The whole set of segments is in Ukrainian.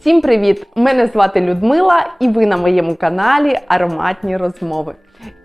Всім привіт! Мене звати Людмила, і ви на моєму каналі Ароматні розмови.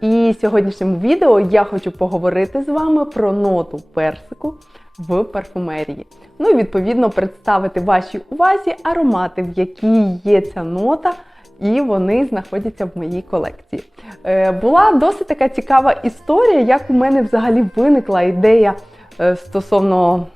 І в сьогоднішньому відео я хочу поговорити з вами про ноту персику в парфумерії. Ну і відповідно представити вашій увазі аромати, в якій є ця нота. І вони знаходяться в моїй колекції. Е, була досить така цікава історія, як у мене взагалі виникла ідея е, стосовно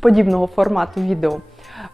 подібного формату відео.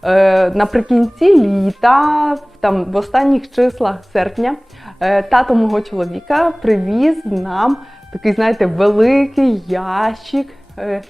Е, наприкінці літа, там в останніх числах серпня, е, тато мого чоловіка привіз нам такий, знаєте, великий ящик е,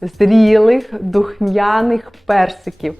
зрілих духмяних персиків.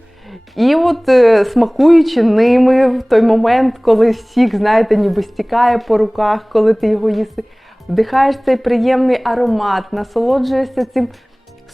І от смакуючи ними в той момент, коли сік, знаєте, ніби стікає по руках, коли ти його їси, вдихаєш цей приємний аромат, насолоджуєшся цим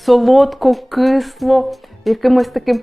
солодко-кисло, якимось таким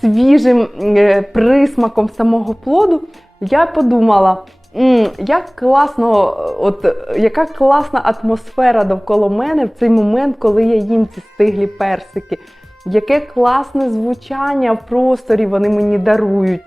свіжим е, присмаком самого плоду, я подумала, як класно, е, от е, яка класна атмосфера довкола мене в цей момент, коли я їм ці стиглі персики. Яке класне звучання в просторі вони мені дарують.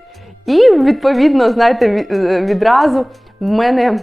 І, відповідно, знаєте, е, відразу в мене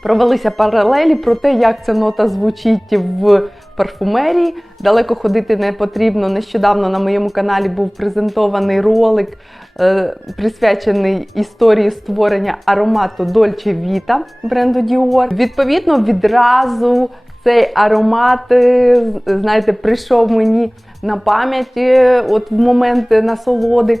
провелися паралелі про те, як ця нота звучить в парфумерії. Далеко ходити не потрібно. Нещодавно на моєму каналі був презентований ролик, е, присвячений історії створення аромату Dolce Vita бренду Dior. Відповідно, відразу цей аромат, е, знаєте, прийшов мені на пам'ять е, от в момент насолоди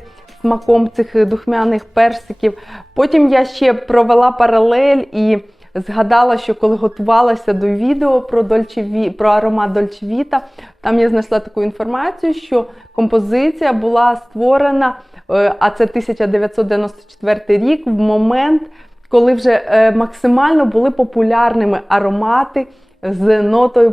смаком цих духмяних персиків. Потім я ще провела паралель і згадала, що коли готувалася до відео про, Vita, про аромат Vita, там я знайшла таку інформацію, що композиція була створена, е, а це 1994 рік, в момент, коли вже е, максимально були популярними аромати з нотою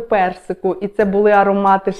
персику. І це були аромати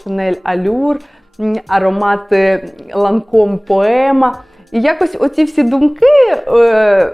Allure, м, аромати Lancome Poema. І якось оці всі думки е,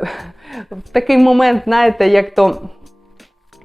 в такий момент, знаєте, як то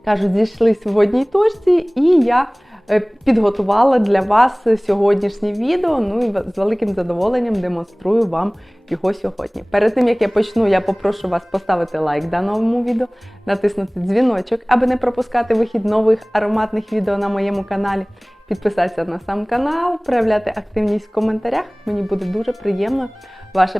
кажуть, зійшлись в одній точці, і я е, підготувала для вас сьогоднішнє відео. Ну і з великим задоволенням демонструю вам його сьогодні. Перед тим як я почну, я попрошу вас поставити лайк даному відео, натиснути дзвіночок, аби не пропускати вихід нових ароматних відео на моєму каналі. Підписатися на сам канал, проявляти активність в коментарях. Мені буде дуже приємно ваша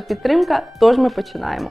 підтримка. Тож ми починаємо.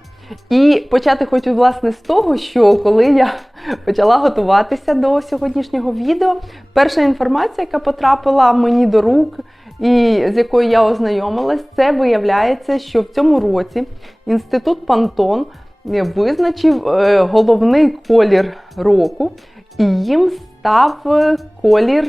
І почати хочу власне з того, що коли я почала готуватися до сьогоднішнього відео, перша інформація, яка потрапила мені до рук і з якою я ознайомилась, це виявляється, що в цьому році інститут Пантон визначив е, головний колір року, і їм став е, колір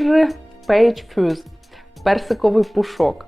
Page Fuse персиковий пушок.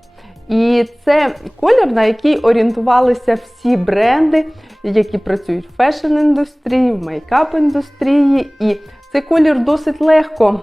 І це колір, на який орієнтувалися всі бренди, які працюють в фешн-індустрії, в мейкап-індустрії. І цей колір досить легко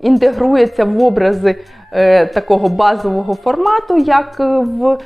інтегрується в образи е, такого базового формату, як е, в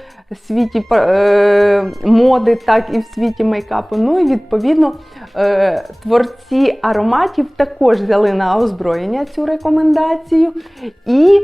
світі е, моди, так і в світі мейкапу. Ну і відповідно е, творці ароматів також взяли на озброєння цю рекомендацію. І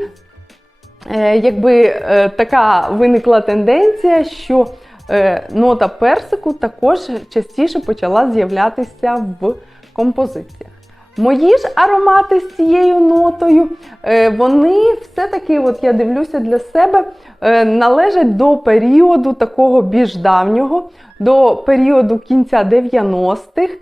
якби е, така виникла тенденція, що е, нота персику також частіше почала з'являтися в композиціях. Мої ж аромати з цією нотою, е, вони все-таки, от я дивлюся для себе, е, належать до періоду такого більш давнього, до періоду кінця 90-х.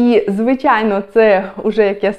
І, звичайно, це вже, як я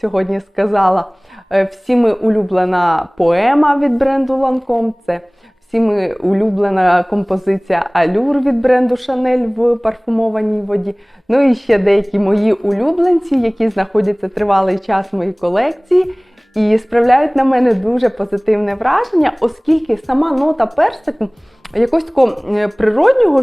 сьогодні сказала, е, всіми улюблена поема від бренду Lancome, це всіми улюблена композиція Allure від бренду Chanel в парфумованій воді. Ну і ще деякі мої улюбленці, які знаходяться тривалий час в моїй колекції. І справляють на мене дуже позитивне враження, оскільки сама нота персику якогось такого е, природнього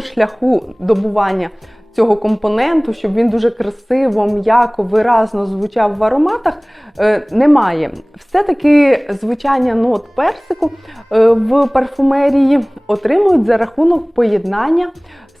шляху добування цього компоненту, щоб він дуже красиво, м'яко, виразно звучав в ароматах, е, немає. Все-таки звучання нот персику е, в парфумерії отримують за рахунок поєднання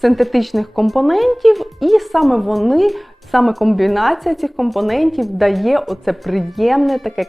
синтетичних компонентів, і саме вони, саме комбінація цих компонентів дає оце приємне, таке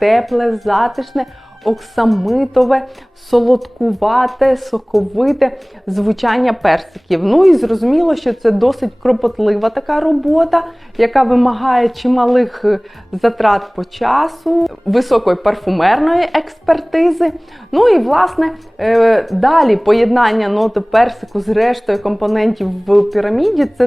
тепле, затишне оксамитове, солодкувате, соковите звучання персиків. Ну і зрозуміло, що це досить кропотлива така робота, яка вимагає чималих е, затрат по часу, високої парфумерної експертизи. Ну і власне е, далі поєднання ноти персику з рештою компонентів в піраміді це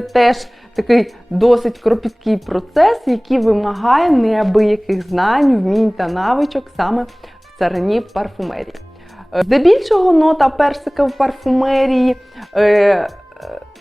теж такий досить кропіткий процес, який вимагає неабияких знань, вмінь та навичок саме царині парфумерії. Е, Здебільшого нота персика в парфумерії е, е,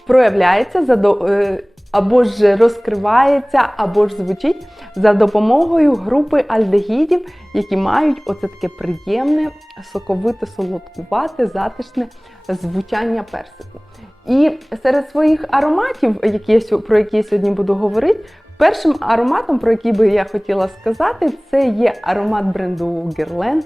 проявляється за е, або ж розкривається, або ж звучить за допомогою групи альдегідів, які мають оце таке приємне, соковите, солодкувате, затишне звучання персику. І серед своїх ароматів, які я, про які я сьогодні буду говорити, першим ароматом, про який би я хотіла сказати, це є аромат бренду Guerlain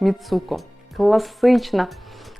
Mitsuko. Класична,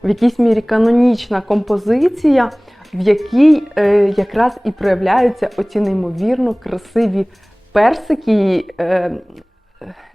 в якійсь мірі канонічна композиція, в якій е, якраз і проявляються оці неймовірно красиві персики, е,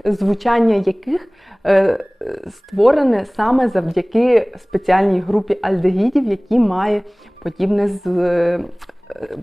звучання яких е, створене саме завдяки спеціальній групі альдегідів, які має подібне з. е,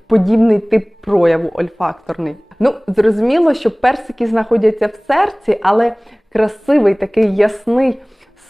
Подібний тип прояву ольфакторний. Ну, зрозуміло, що персики знаходяться в серці, але красивий такий ясний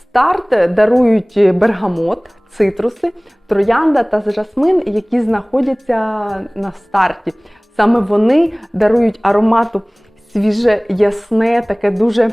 старт дарують бергамот, цитруси, троянда та жасмин, які знаходяться на старті. Саме вони дарують аромату свіже, ясне, таке дуже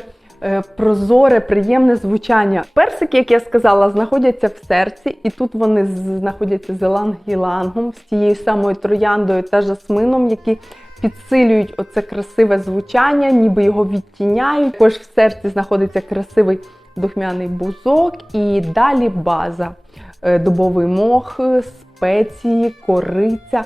прозоре, приємне звучання. Персики, як я сказала, знаходяться в серці, і тут вони знаходяться з еланг-ілангом, з тією самою трояндою та жасмином, які підсилюють оце красиве звучання, ніби його відтіняють. Також в серці знаходиться красивий духмяний бузок і далі база. Е, Дубовий мох, спеції, кориця,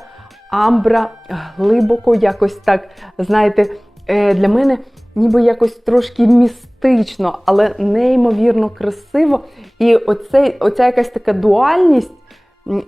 амбра глибоко, якось так, знаєте, е, для мене ніби якось трошки містично, але неймовірно красиво. І оцей, оця якась така дуальність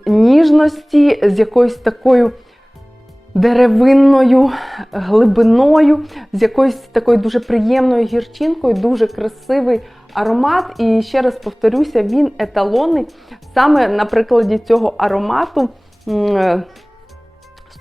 ніжності з якоюсь такою деревинною глибиною, з якоюсь такою дуже приємною гірчинкою, дуже красивий аромат. І ще раз повторюся, він еталонний. Саме на прикладі цього аромату.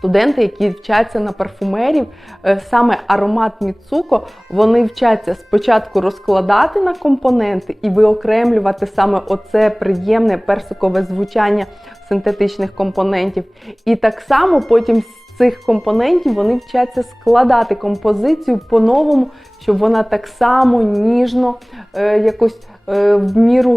Студенти, які вчаться на парфумерів, е, саме аромат Міцуко, вони вчаться спочатку розкладати на компоненти і виокремлювати саме оце приємне персикове звучання синтетичних компонентів. І так само потім з цих компонентів вони вчаться складати композицію по-новому, щоб вона так само ніжно, е, якось е, в міру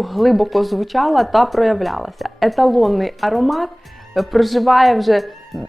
глибоко звучала та проявлялася. Еталонний аромат проживає вже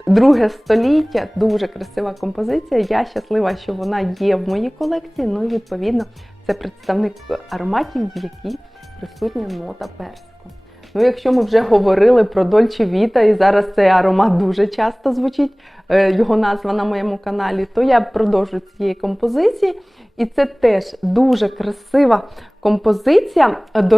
друге століття, дуже красива композиція. Я щаслива, що вона є в моїй колекції. Ну і відповідно це представник ароматів, в якій присутня нота персику. Ну, якщо ми вже говорили про Дольче Віта, і зараз цей аромат дуже часто звучить, е, його назва на моєму каналі, то я продовжу цієї композиції. І це теж дуже красива композиція. До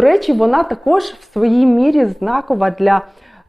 речі, вона також в своїй мірі знакова для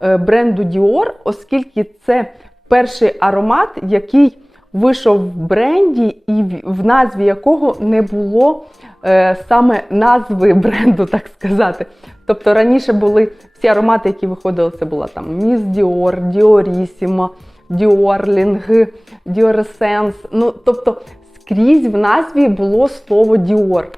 бренду Dior, оскільки це перший аромат, який вийшов в бренді, і в- назві якого не було е, саме назви бренду, так сказати. Тобто раніше були всі аромати, які виходили, це була там Dior, Diorissimo, Diorling, Dior Essence. Ну, тобто скрізь в назві було слово Dior.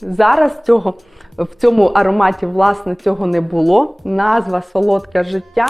Зараз цього в цьому ароматі, власне, цього не було. Назва солодке життя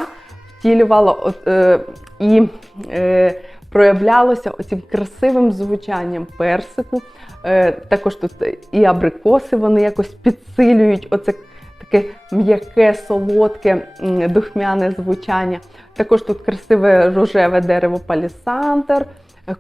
втілювала е, і е, проявлялося оцим красивим звучанням персику. Е, також тут і абрикоси вони якось підсилюють оце таке м'яке, солодке, духмяне звучання. Також тут красиве рожеве дерево палісантр.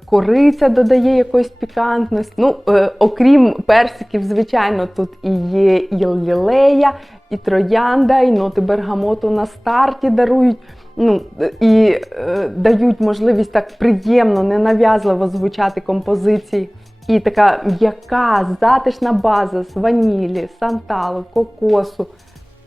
Кориця додає якоїсь пікантності. Ну, е, окрім персиків, звичайно, тут і є і лілея, і троянда, і ноти бергамоту на старті дарують. Ну, і е, дають можливість так приємно, ненав'язливо звучати композиції. І така м'яка, затишна база з ванілі, санталу, кокосу.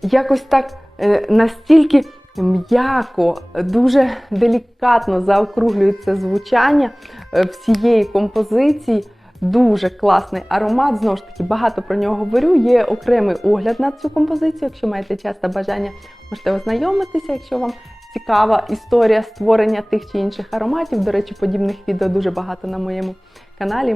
Якось так е, настільки м'яко, дуже делікатно заокруглюється звучання е, всієї композиції. Дуже класний аромат. Знову ж таки, багато про нього говорю. Є окремий огляд на цю композицію. Якщо маєте час та бажання, можете ознайомитися, якщо вам цікава історія створення тих чи інших ароматів. До речі, подібних відео дуже багато на моєму каналі.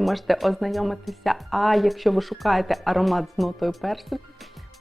Можете ознайомитися. А якщо ви шукаєте аромат з нотою персику,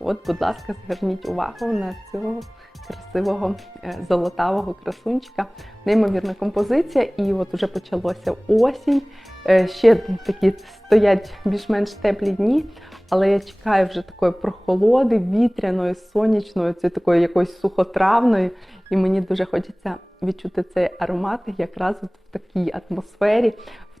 от, будь ласка, зверніть увагу на цього красивого е, золотавого красунчика. Неймовірна композиція, і от уже почалося осінь. Е, Ще такі стоять більш-менш теплі дні, але я чекаю вже такої прохолоди, вітряної, сонячної, цієї такої якоїсь сухотравної. І мені дуже хочеться відчути цей аромат якраз от в такій атмосфері, в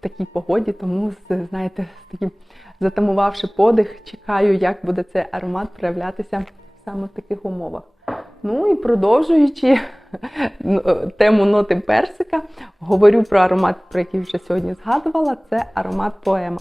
такій погоді. Тому, знаєте, з таким затамувавши подих, чекаю, як буде цей аромат проявлятися саме в таких умовах. Ну і продовжуючи ну, тему ноти персика, говорю про аромат, про який вже сьогодні згадувала. Це аромат поема.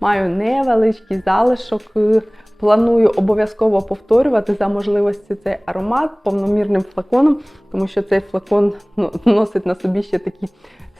Маю невеличкий залишок. е, Планую обов'язково повторювати за можливості цей аромат повномірним флаконом, тому що цей флакон ну, носить на собі ще такі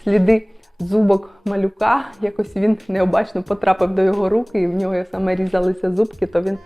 сліди зубок малюка. Якось він необачно потрапив до його руки, і в нього саме різалися зубки, то він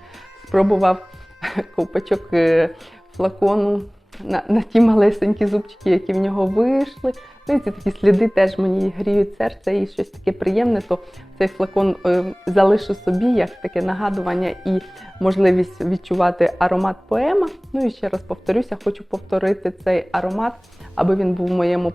спробував ковпачок е, флакону на, на ті малесенькі зубчики, які в нього вийшли. Ну і ці такі сліди теж мені гріють серце і щось таке приємне, то цей флакон е, залишу собі як таке нагадування і можливість відчувати аромат поема. Ну і ще раз повторюся, хочу повторити цей аромат, аби він був в моєму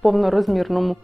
повнорозмірному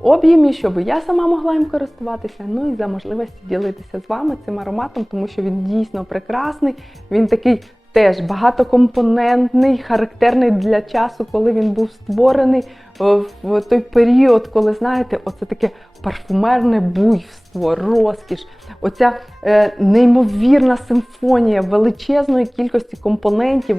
об'ємі, щоб я сама могла їм користуватися. Ну і за можливості ділитися з вами цим ароматом, тому що він дійсно прекрасний. Він такий теж багатокомпонентний, характерний для часу, коли він був створений е, в той період, коли знаєте, оце таке парфумерне буйство, розкіш. Оця е, неймовірна симфонія величезної кількості компонентів,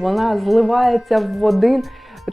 вона зливається в один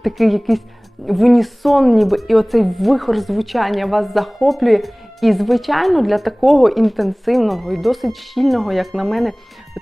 такий якийсь в унісон, ніби і оцей вихор звучання вас захоплює. І, звичайно, для такого інтенсивного і досить щільного, як на мене,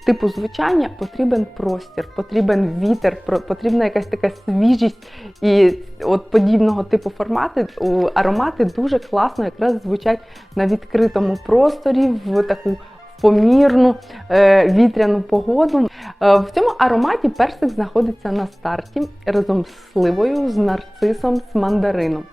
типу звучання потрібен простір, потрібен вітер, потрібна якась така свіжість. І от подібного типу формати аромати дуже класно якраз звучать на відкритому просторі, в таку помірну е, вітряну погоду. Е, в цьому ароматі персик знаходиться на старті разом з сливою, з нарцисом, з мандарином.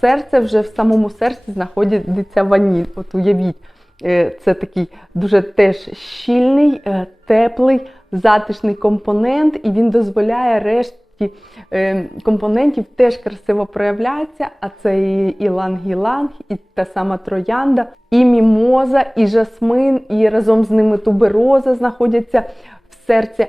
Серце вже в самому серці знаходиться ваніль. От уявіть, е, це такий дуже теж щільний, е, теплий, затишний компонент, і він дозволяє решті е, компонентів теж красиво проявлятися. А це і іланг-іланг, і та сама троянда, і мімоза, і жасмин, і разом з ними тубероза знаходяться в серці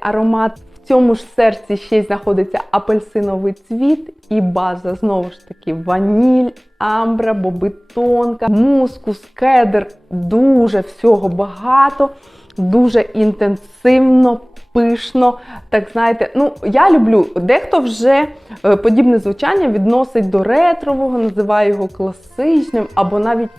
аромат. Цьому ж серці ще й знаходиться апельсиновий цвіт і база. Знову ж таки, ваніль, амбра, бобитонка, мускус, кедр. Дуже всього багато, дуже інтенсивно, пишно. Так знаєте, ну я люблю. Дехто вже е, подібне звучання відносить до ретрового, називає його класичним або навіть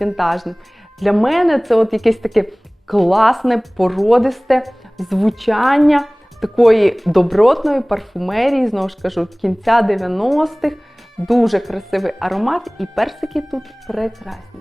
вінтажним. Для мене це от якесь таке класне, породисте звучання такої добротної парфумерії, знову ж кажу, кінця 90-х. Дуже красивий аромат, і персики тут прекрасні.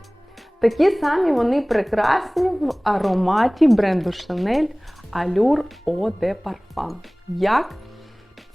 Такі самі вони прекрасні в ароматі бренду Chanel Allure Eau de Parfum. Як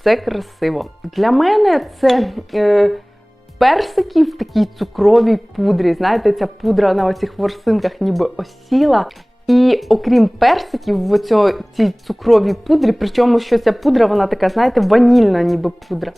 це красиво! Для мене це е, персики в такій цукровій пудрі. Знаєте, ця пудра на оцих ворсинках ніби осіла. І окрім персиків, в цій цукровій пудрі, причому що ця пудра, вона така, знаєте, ванільна, ніби пудра.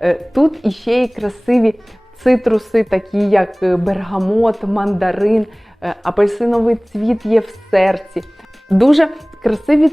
Е, Тут іще й красиві цитруси, такі як е, бергамот, мандарин, е, апельсиновий цвіт є в серці. Дуже красиві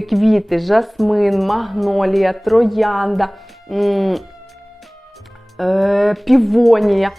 квіти, жасмин, магнолія, троянда, півонія.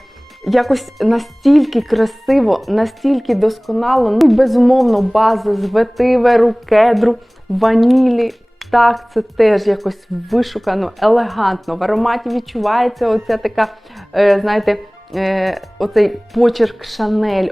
Якось настільки красиво, настільки досконало. Ну і безумовно, база з ветиверу, кедру, ванілі. Так, це теж якось вишукано, елегантно. В ароматі відчувається оця така, е, знаєте, е, оцей почерк Шанель,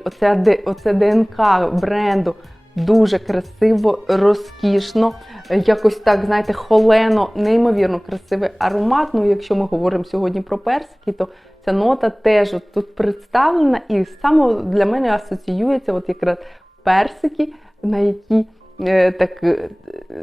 оце ДНК бренду. Дуже красиво, розкішно, е, якось так, знаєте, холено, неймовірно красивий аромат. Ну, якщо ми говоримо сьогодні про персики, то ця нота теж от тут представлена, і саме для мене асоціюється от якраз персики, на які е, так е,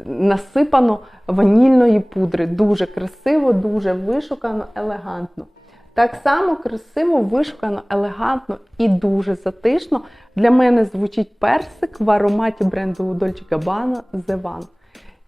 насипано ванільної пудри. Дуже красиво, дуже вишукано, елегантно. Так само красиво, вишукано, елегантно і дуже затишно. Для мене звучить персик в ароматі бренду Dolce Gabbana The One.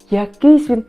Якийсь він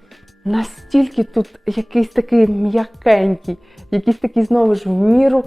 настільки тут якийсь такий м'якенький, якийсь такий знову ж в міру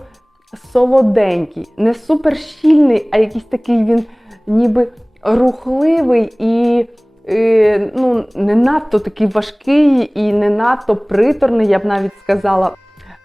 солоденький, не супер щільний, а якийсь такий він ніби рухливий і е, ну, не надто такий важкий і не надто приторний, я б навіть сказала.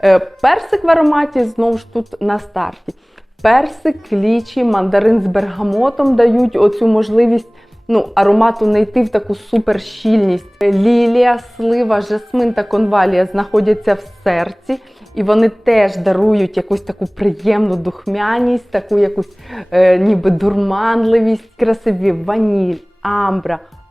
Е, Персик в ароматі знову ж тут на старті. Персик, лічі, мандарин з бергамотом дають оцю можливість ну, аромату не йти в таку суперщільність. Лілія, слива, жасмин та конвалія знаходяться в серці, і вони теж дарують якусь таку приємну духмяність, таку якусь е, ніби дурманливість, красиві ваніль, амбра,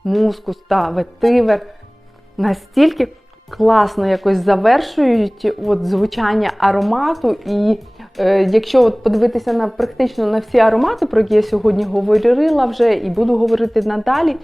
мускус та ветивер. Настільки класно якось завершують от, звучання аромату. І е, якщо от подивитися на практично на всі аромати, про які я сьогодні говорила вже і буду говорити надалі,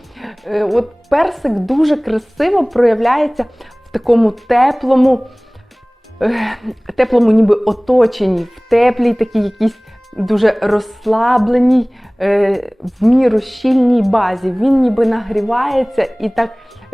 е, от персик дуже красиво проявляється в такому теплому, е, теплому ніби оточенні, в теплій такій якійсь дуже розслабленій, е, в міру щільній базі. Він ніби нагрівається і так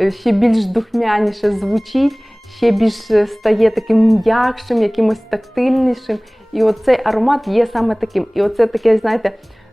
ще більш духмяніше звучить, ще більш е, стає таким м'якшим, якимось тактильнішим. І оцей аромат є саме таким. І оце таке, знаєте,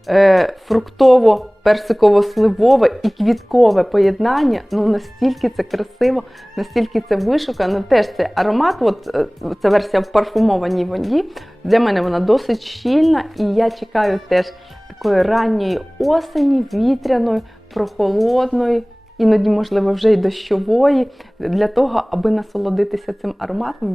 е, фруктово-персиково-сливове і квіткове поєднання. Ну настільки це красиво, настільки це вишукано. Теж цей аромат, от е, це версія в парфумованій воді. Для мене вона досить щільна, і я чекаю теж такої ранньої осені, вітряної, прохолодної. Іноді, можливо, вже й дощової, для того, аби насолодитися цим ароматом,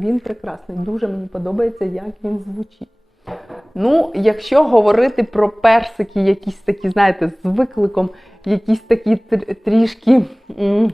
він прекрасний. Дуже мені подобається, як він звучить. Ну, якщо говорити про персики, якісь такі, знаєте, з викликом, якісь такі трішки м,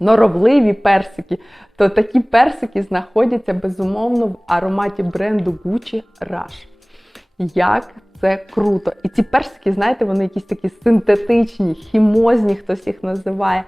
норовливі персики, то такі персики знаходяться безумовно в ароматі бренду Gucci Rush. Як це круто! І ці персики, знаєте, вони якісь такі синтетичні, хімозні, хтось їх називає.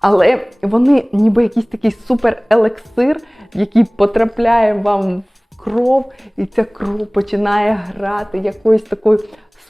Але вони ніби якийсь такий супер-елексир, який потрапляє вам в кров, і ця кров починає грати якоюсь такою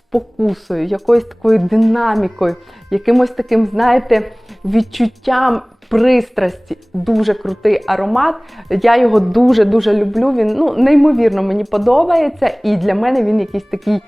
спокусою, якоюсь такою динамікою, якимось таким, знаєте, відчуттям пристрасті. Дуже крутий аромат. Я його дуже-дуже люблю. Він ну, неймовірно мені подобається, і для мене він якийсь такий.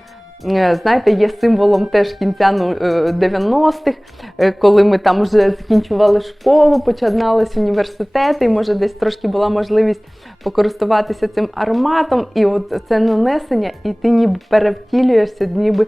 Е, Знаєте, є символом теж кінця ну, е, 90-х, е, коли ми там вже закінчували школу, починалися університети, і може десь трошки була можливість покористуватися цим ароматом. І от це нанесення, і ти ніби перевтілюєшся, ніби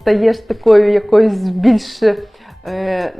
стаєш такою якоюсь більш,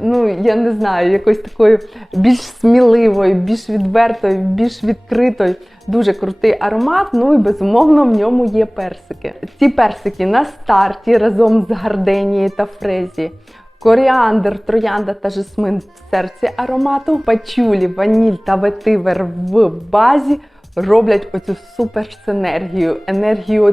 ну я не знаю, якоюсь такою більш сміливою, більш відвертою, більш відкритою. Дуже крутий аромат. Ну і безумовно в ньому є персики. Ці персики на старті разом з гарденією та фрезі. Коріандр, троянда та жасмин в серці аромату, пачулі, ваніль та ветивер в базі роблять оцю супер синергію, енергію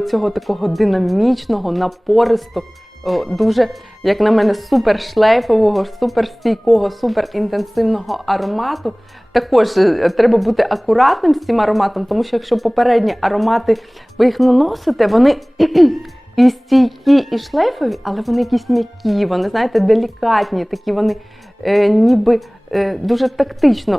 цього такого динамічного, напористого, о, дуже, як на мене, супер шлейфового, супер стійкого, супер інтенсивного аромату. Також е, треба бути акуратним з цим ароматом, тому що якщо попередні аромати ви їх наносите, вони і стійкі, і шлейфові, але вони якісь м'які, вони, знаєте, делікатні, такі вони е, ніби е, дуже тактично,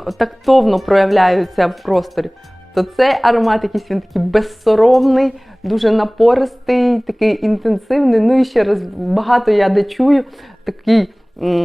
тактовно проявляються в просторі. То цей аромат якийсь він такий безсоромний, дуже напористий, такий інтенсивний. Ну і ще раз багато я де чую такий.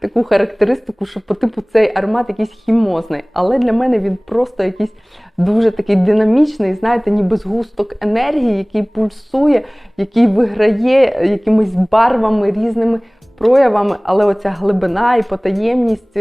Таку характеристику, що по типу цей аромат якийсь хімозний. Але для мене він просто якийсь дуже такий динамічний, знаєте, ніби згусток енергії, який пульсує, який виграє якимись барвами, різними проявами. Але оця глибина і потаємність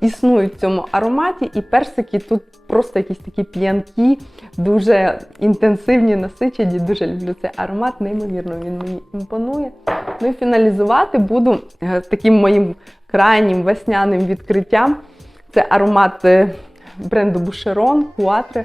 існують в цьому ароматі, і персики тут просто якісь такі п'янкі, дуже інтенсивні, насичені. Дуже люблю цей аромат, неймовірно, він мені імпонує. Ну і фіналізувати буду е, таким моїм крайнім весняним відкриттям. Це аромат е, бренду Boucheron Quatre.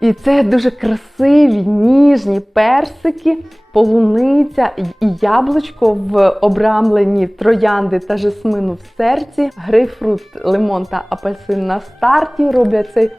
І це дуже красиві, ніжні персики, полуниця і яблучко в обрамленні троянди та жасмину в серці, грейпфрут, лимон та апельсин на старті роблять цей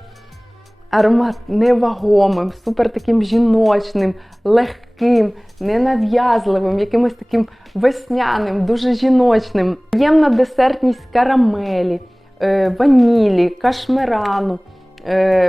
аромат невагомим, супер таким жіночним, легким, ненав'язливим, якимось таким весняним, дуже жіночним. Приємна десертність карамелі, е, ванілі, кашмирану,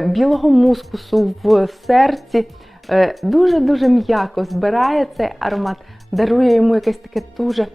білого мускусу в серці. Е, Дуже-дуже м'яко збирає цей аромат, дарує йому якесь таке дуже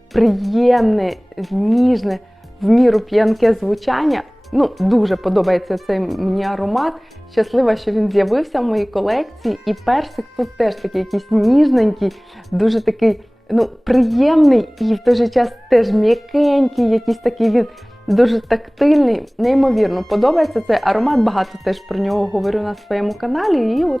приємне, ніжне, в міру п'янке звучання. Ну, дуже подобається цей мені аромат. Щаслива, що він з'явився в моїй колекції. І персик тут теж такий якийсь ніжненький, дуже такий ну, приємний і в той же час теж м'якенький, якийсь такий він дуже тактильний. Неймовірно подобається цей аромат. Багато теж про нього говорю на своєму каналі. І от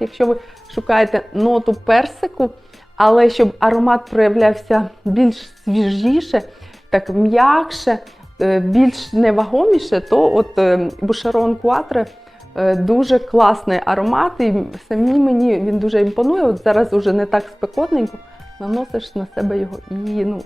якщо ви шукаєте ноту персику, але щоб аромат проявлявся більш свіжіше, так м'якше, е, більш невагоміше, то от Бушерон Quattro е, дуже класний аромат, і самі мені він дуже імпонує. От зараз уже не так спекотненько, наносиш на себе його і ну,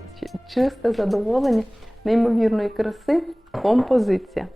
чисте задоволення, неймовірної краси, композиція.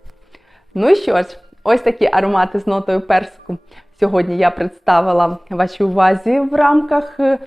Ну що ж, ось такі аромати з нотою персику. Сьогодні я представила вашій увазі в рамках е,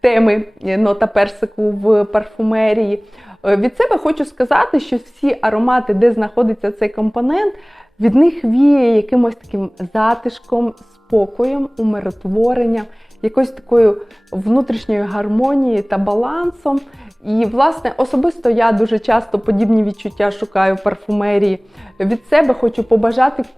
теми нота персику в парфумерії. Е, Від себе хочу сказати, що всі аромати, де знаходиться цей компонент, від них віє якимось таким затишком, спокоєм, умиротворенням, якоюсь такою внутрішньою гармонією та балансом. І, власне, особисто я дуже часто подібні відчуття шукаю в парфумерії. Від себе хочу побажати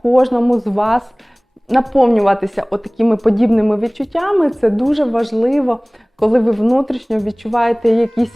кожному з вас наповнюватися отакими подібними відчуттями. Це дуже важливо, коли ви внутрішньо відчуваєте якийсь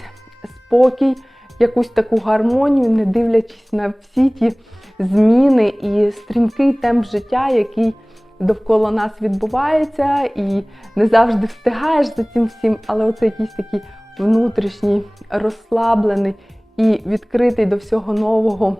спокій, якусь таку гармонію, не дивлячись на всі ті зміни і стрімкий темп життя, який довкола нас відбувається, і не завжди встигаєш за цим всім, але оце якийсь такий внутрішній, розслаблений і відкритий до всього нового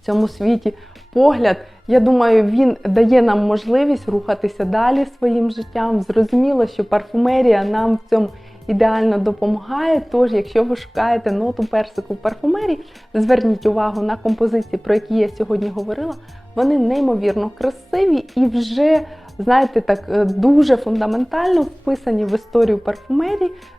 в цьому світі погляд. Я думаю, він дає нам можливість рухатися далі своїм життям. Зрозуміло, що парфумерія нам в цьому ідеально допомагає. Тож, якщо ви шукаєте ноту персику в парфумерії, зверніть увагу на композиції, про які я сьогодні говорила. Вони неймовірно красиві і вже, знаєте, так е, дуже фундаментально вписані в історію парфумерії,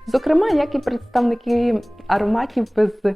зокрема, як і представники ароматів з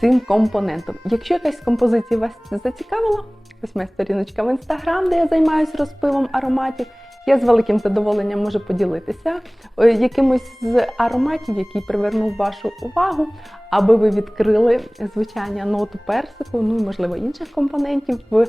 цим компонентом. Якщо якась з композицій вас зацікавила, ось моя сторіночка в інстаграм, де я займаюся розпилом ароматів. Я з великим задоволенням можу поділитися е, якимось з ароматів, який привернув вашу увагу, аби ви відкрили звучання ноту персику, ну і можливо інших компонентів в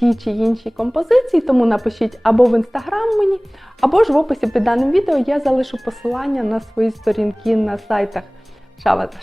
тій чи іншій композиції. Тому напишіть або в інстаграм мені, або ж в описі під даним відео я залишу посилання на свої сторінки на сайтах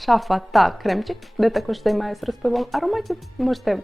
шафа та кремчик, де також займаюся розпивом ароматів. Можете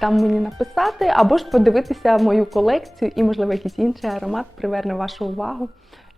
там мені написати, або ж подивитися мою колекцію і, можливо, якийсь інший аромат приверне вашу увагу.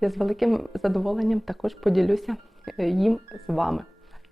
Я з великим задоволенням також поділюся е, їм з вами.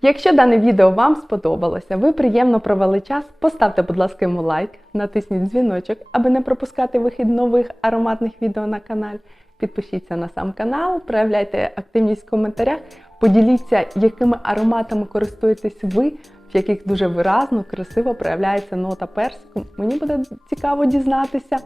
Якщо дане відео вам сподобалося, ви приємно провели час, поставте, будь ласка, йому лайк, натисніть дзвіночок, аби не пропускати вихід нових ароматних відео на каналі. Підпишіться на сам канал, проявляйте активність в коментарях, поділіться, якими ароматами користуєтесь ви, в яких дуже виразно, красиво проявляється нота персику. Мені буде цікаво дізнатися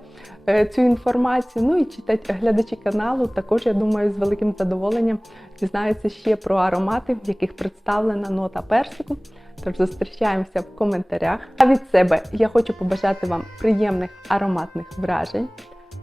е, цю інформацію. Ну і читати глядачі каналу також, я думаю, з великим задоволенням дізнаються ще про аромати, в яких представлена нота персику. Тож зустрічаємося в коментарях. А від себе я хочу побажати вам приємних ароматних вражень.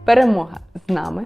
Перемога з нами!